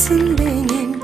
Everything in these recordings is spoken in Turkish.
Neredesin benim?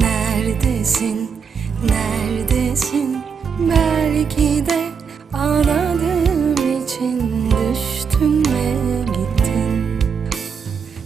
Neredesin? Neredesin? Belki de ağladığım için düştün ve gittin.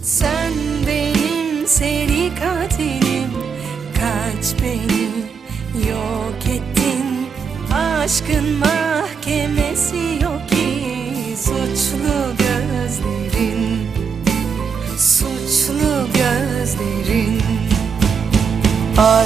Sen benim seri katilim, kaç beni yok ettin aşkın var.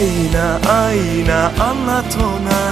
Ayna ayna anlat ona.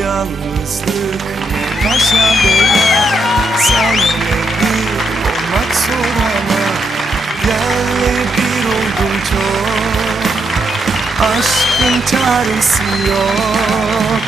Yalnızlık ne başa bela Senle bir olmak zor ama Yerle bir oldum çok. Aşkın çaresi yok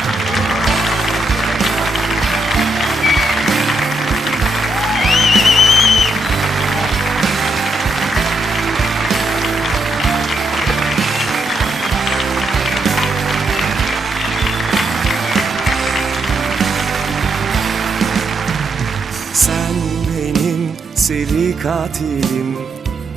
seri katilim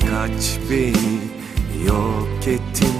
Kaç beni yok ettin?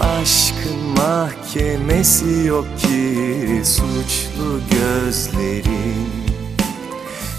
Aşkın mahkemesi yok ki Suçlu gözlerin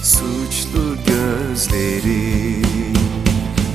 Suçlu gözlerin.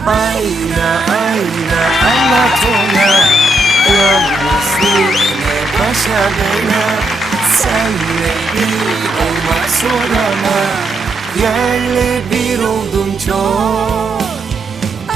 Ayna ayna anlat ona Yalnızlık ne başa bela? Senle bir olmak zor ama Yerle bir oldum çok.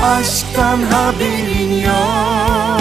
Aşktan haberin yok.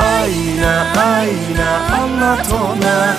Ayna ayna anlat ona.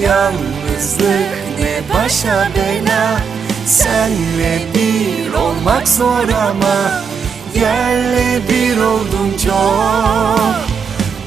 Yalnızlık ne başa bela. Senle bir olmak zor ama. Yerle bir oldum çok.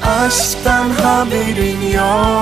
Aşktan haberin yok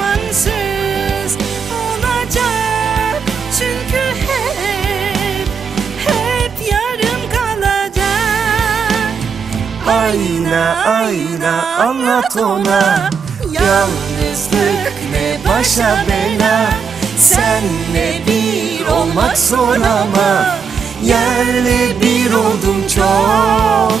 Ayna ayna anlat ona. Yalnızlık ne başa bela. Senle bir olmak zor ama Yerle bir oldum çok.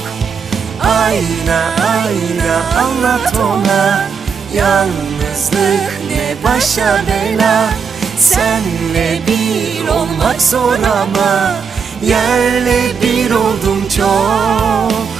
Ayna ayna anlat ona. Yalnızlık ne başa bela. Senle bir olmak zor ama Yerle bir oldum çok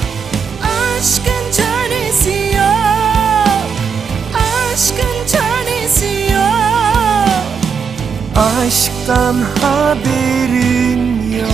Aşktan haberin yok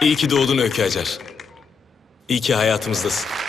İyi ki doğdun Öykü Acar. İyi ki hayatımızdasın.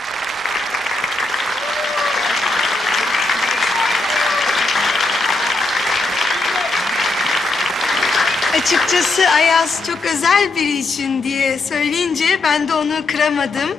Açıkçası Ayaz çok özel biri için diye söyleyince ben de onu kıramadım.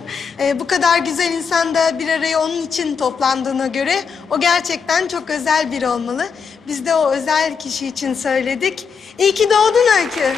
Ee, bu kadar güzel insan da bir araya onun için toplandığına göre o gerçekten çok özel biri olmalı. Biz de o özel kişi için söyledik. İyi ki doğdun Öykü.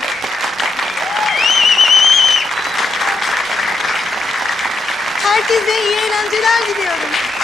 Herkese iyi eğlenceler diliyorum.